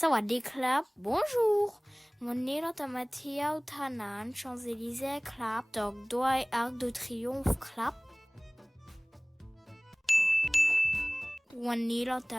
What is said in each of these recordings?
สวัสดีครับ bonjour วันนี้เราจะมาเที่ยวถนานชองเซลิเซ่ครับตอกด้วย Arc de Triomphe ครับ วันนี้เราจะ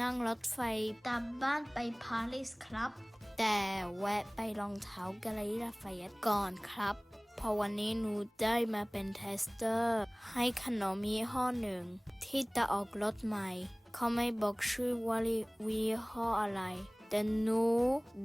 นั่งรถไฟตามบ้านไปปารีสครับ แต่แวะไปรองเท้าแกลเลอรี่ลาฟายเอตก่อนครับเพราะวันนี้หนูได้มาเป็นเทสเตอร์ ให้ขนมยี่ห้อหนึ่ง ที่จะออกรถใหม่ เขาไม่บอกชื่อว่ายี่ห้ออะไร แต่หนู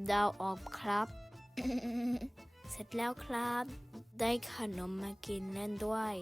เดาออกครับ เสร็จแล้วครับ ได้ขนมมากินเล่นด้วย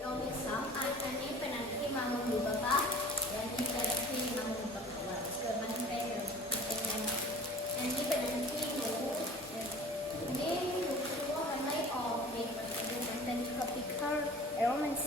เรามีสามอันอันนี้เป็นอันที่มามุมบ้าบ้า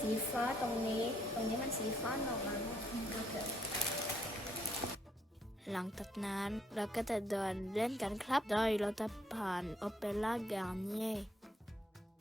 สีฟ้าตรงนี้ ตรงนี้มันสีฟ้านออกมาก็เกิดหลังจากนั้นเราก็จะเดินเล่นกันครับ โดยเราจะผ่านโอเปร่าแกรเนีย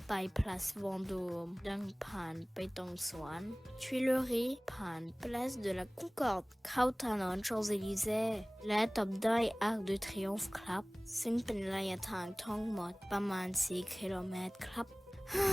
ไปพลาสวอนโดมดังผ่านไปตรงสวนชิลรีผ่านพลาสเดลาคอนคอร์ดเข้าถนนชองเซลิเซ่และตบด้วยอาร์คดูทริออฟครับ ซึ่งเป็นระยะทางทั้งหมดประมาณ 4 กิโลเมตรครับฮ่า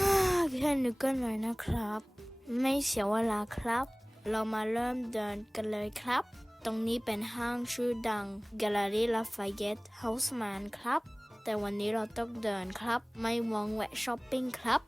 แค่นึกกันหน่อยนะครับ ไม่เสียเวลาครับ เรามาเริ่มเดินกันเลยครับ ตรงนี้เป็นห้างชื่อดัง Gallery Lafayette Haussmann ครับ แต่วันนี้เราต้องเดินครับ ไม่มองแวะช้อปปิ้งครับ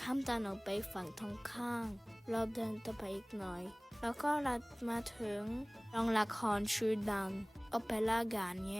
ข้ามถนนไปฝั่งทางข้าง เราเดินต่อไปอีกหน่อย แล้วก็ลัดมาถึงโรงละครชื่อดัง โอเปร่าการ n เย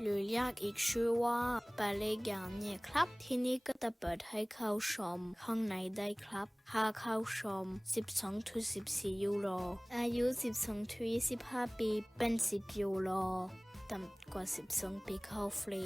หรือเรียกอีกชื่อว่าปาเลการเ n ยครับ ที่นี่ก็จะเปิดให้เข้าชมข้างในได้ครับค่าเข้าชม 12-14 ยูโร อายุ 12-25 ปี เป็น 10 ยูโร ต่ำกว่า 12 ปีเข้าฟรี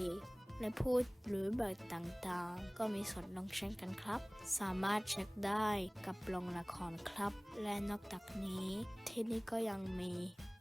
และพูดหรือเบิกต่างๆ ก็มีส่วนลงเช่นกันครับ สามารถเช็คได้กับโรงละครครับ และนอกจากนี้ที่นี่ก็ยังมี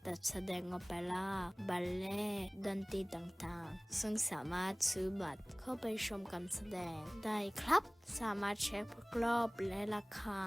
จัดแสดงโอเปร่าบัลเล่ดนตรีต่างๆ ซึ่งสามารถซื้อบัตรเข้าไปชมการแสดงได้ครับ สามารถเช็ครอบและราคา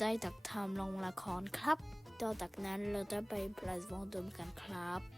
ได้จากทางโรงละครครับต่อจากนั้นเราจะไปปลาสวงดมกันครับ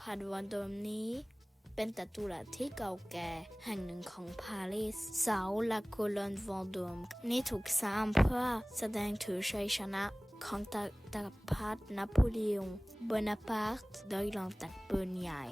พาดวันโดมนี้เป็นตตุรัสที่เก่าแก่แห่งหนึ่งของปารีสเสาลาโคลอนวอนโดมนี้ถูกสร้างเพื่อแสดงถึงชัยชนะ ของตจักรพรรดินโปเลียนโบนาปาร์ตโดยลองตัดปืนใหญ่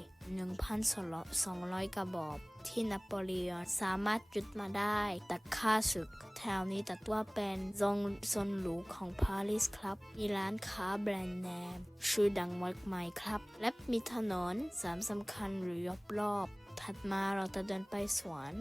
1,200 กระบอก ที่นโปเลียนสามารถจุดมาได้แต่ค่าศึก แถวนี้ตัดว่าเป็นซนโซนหรูของปารีสครับ มีร้านค้าแบรนด์เนม ชื่อดังมากมายครับ และมีถนนสามสำคัญหรือรอบๆถัดมาเราจะเดินไปสวน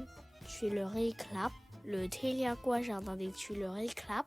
ชิลเลอรี่ครับ หรือที่เรียกว่าจาร์ดนชิลเลอรี่ครับ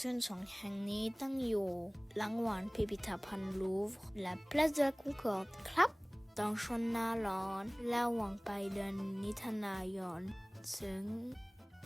ซึ่งสองแห่งนี้ตั้งอยู่หลังวานพิพิธภัณฑ์ลูฟร์และ Place de la Concorde ครับต้องชนหน้าร้อนแล้วหวังไปเดือนมิถุนายนถึง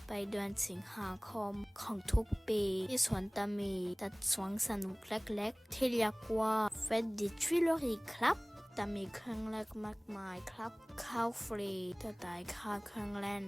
ไปเดือนสิงหาคมของทุกปี ที่สวนตามีจัดสวนสนุกเล็กๆ ที่เรียกว่า Fête des Tuileries ครับแต่มีเครื่องเล่นมากมายครับ ข้าฟรีแต่จ่ายค่าเครื่องเล่น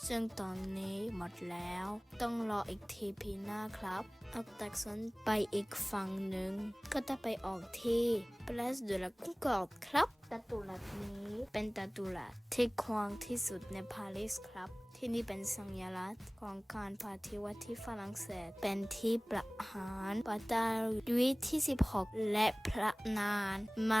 ซึ่งตอนนี้หมดแล้ว ต้องรออีกทีปีหน้าครับออกจากสวนไปอีกฝั่งหนึ่ง ก็จะไปออกที่ Place de la Concorde ครับตาตุลัดนี้เป็นตาตุลัดที่กว้างที่สุดในปารีสครับ ที่นี่เป็นสัญลักษณ์ของการปฏิวัติที่ฝรั่งเศส เป็นที่ประหารปาตาลุยที่ 16 และพระนางมา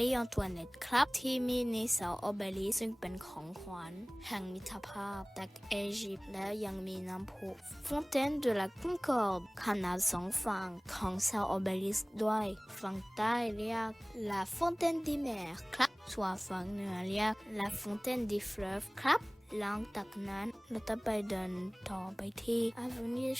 รีออนตัวเนตครับ ที่มีนิเสาโอเบลิซึ่งเป็นของขวัญแห่งมิตรภาพจากเอจิปต์และยังมีน้ำพุฟอนเทนเดลาคุงคอร์ดขนาดสองฝั่งของเสาโอเบลิสด้วยฝั่งใต้เรียก La Fontaine des Mers ครับส่วนฝั่งเหนือเรียก La Fontaine des Fleuves ครับ หลังจากนั้นเราจะไปเดินต่อไปที่ Avenue des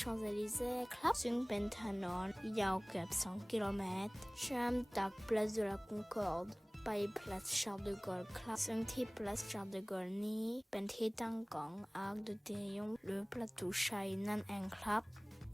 Champs-Élysées ครับ ซึ่งเป็นถนนยาวเกือบ 2 กิโลเมตรเชื่อมจาก Place de la Concorde ไป Place Charles de Gaulle ครับ ซึ่งที่ Place Charles de Gaulle นี้ เป็นที่ตั้งของ Arc de Triomphe หรือประตูชัยนั่นเองครับ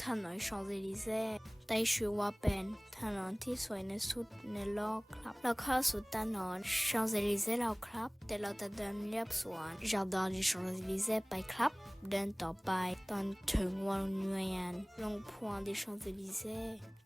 ถนนชองเซลิเซ่ได้ชื่อว่าเป็นถนนที่สวยในสุดในโลกครับ เราเข้าสู่ถนนชองเซลิเซ่แล้วครับ แต่เราจะเดินเรียบสวนจอร์ดานดิชองเซลิเซ่ไปครับ เดินต่อไปตอนถึงวันยูเอนลงพวงดิชองเซลิเซ่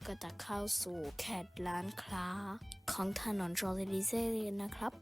ก็จะเข้าสู่เขตร้านค้าของถนนชองเซลิเซ่นะครับ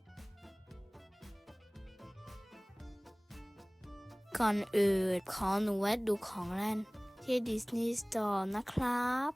ก่อนอื่นขอหนูแวะดูของเล่น ที่ดิสนีย์สโตร์นะครับ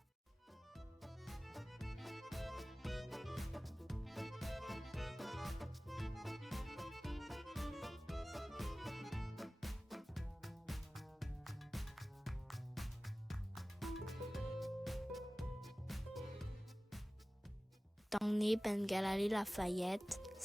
ตรงนี้เป็นแกลเลอรี่ลาฟายเต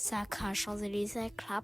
สาขาชองเซลิเซ่ครับ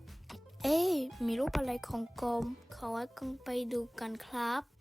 เอ๊มีรูปอะไรของกลมขอไว้กลงไปดูกันครับ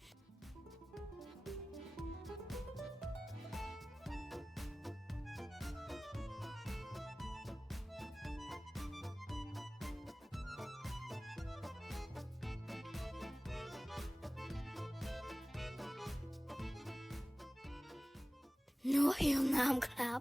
หนูหิวน้ำครับ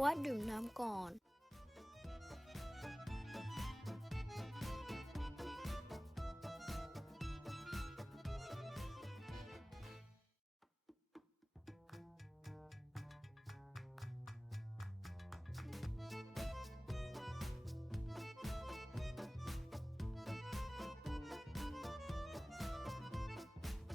ว่าดื่มน้ำก่อน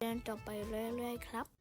เดินต่อไปเรื่อยๆครับ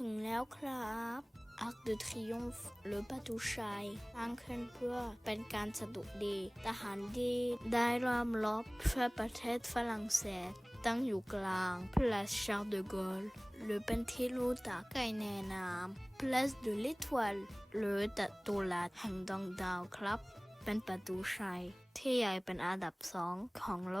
ถึงแล้วครับ Arc de Triomphe หรือประตูชัยตั้งขึ้นเพื่อเป็นการสะดุดี ทหารดีได้ล้อมรอบช่วยประเทศฝรั่งเศสตั้งอยู่กลาง Place Charles de Gaulle หรือเป็นที่รู้จักใกล้แนน้ำ Place de l'Étoile หรือตะตุลัดแห่งดวงดาวครับ เป็นประตูชัย ที่ใหญ่เป็นอันดับสองของโล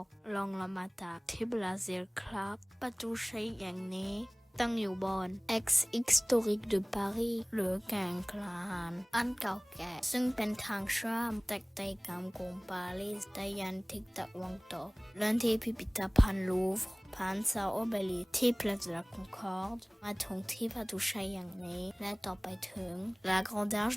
กรองลงมาจากที่บราซิลครับ ประตูชัยอย่างนี้ ตั้งอยู่บน Ex Historique de Paris หรือแกงกลานอันเก่าแก่ ซึ่งเป็นทางเชื่อมจากใจกลางกรุงปารีสไปยันทิศตะวันตกเริ่มที่พิพิธภัณฑ์ลูฟร์ผ่านซาโอเบลีที่ Place de la Concorde มาถึงที่ประตูชัยอย่างนี้ และต่อไปถึง La Grande Arche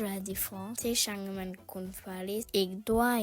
de la Défense ที่ชังมันกรุงปารีสอีกด้วย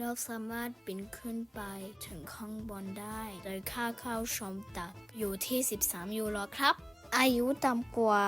เราสามารถปีนขึ้นไปถึงข้างบนได้โดยค่าเข้าชมตักอยู่ที่ 13 ยูโรครับ อายุต่ำกว่า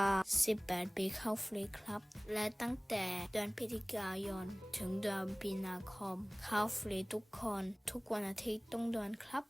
18 ปีเข้าฟรีครับ และตั้งแต่เดือนพฤศจิกายน ถึงเดือนมีนาคม เข้าฟรีทุกคน ทุกวันอาทิตย์ต้องเดือนครับ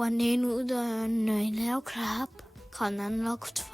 วันนี้หนูเดินเหนื่อยแล้วครับ ขอนั้นล็อกไฟ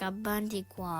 กลับบ้านดีกว่า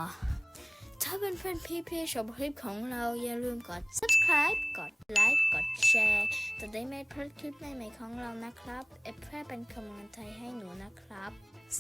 ถ้าเป็นเพื่อนพี่ๆชอบคลิปของเราอย่าลืมกด subscribe กดไลค์กดแชร์จะได้ไม่พลาดคลิปใหม่ๆของเรานะครับ เอเพื่อเป็นกำลังใจให้หนูนะครับ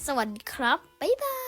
สวัสดีครับ บ๊ายบาย